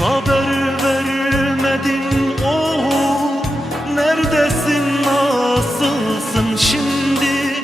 Haber vermedin oğul oh, Neredesin nasılsın? Şimdi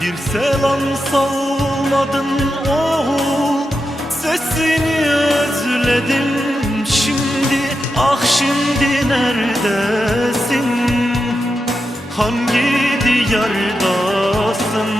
Bir selam salmadın oğul Sesini özledim. Şimdi Ah şimdi neredesin? Hangi diyardasın?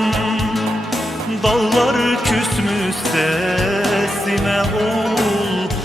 Dallar küsmüş sesime oğul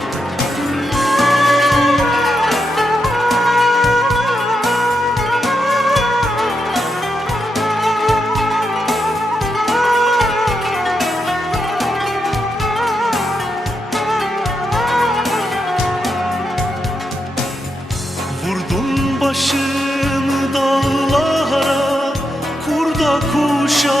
kuşa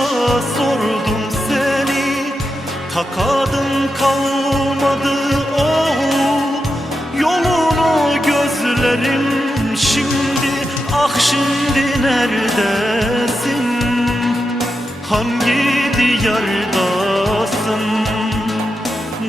sordum seni. Takadım kalmadı oğul. Yolunu gözlerim şimdi. Ah şimdi neredesin? Hangi diyardasın?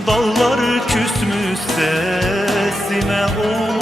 Dağlar küsmüş sesime oğul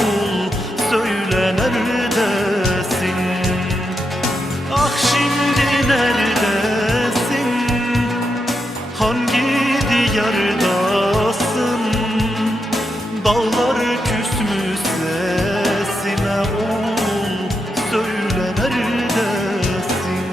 küsmüş sesime oğul Söyle neredesin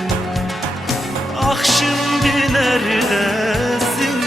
Ah şimdi neredesin?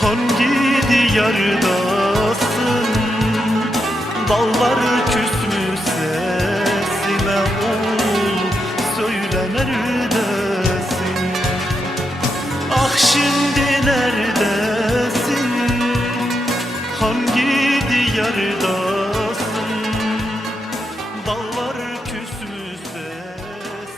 Hangi diyardasın? Dağlar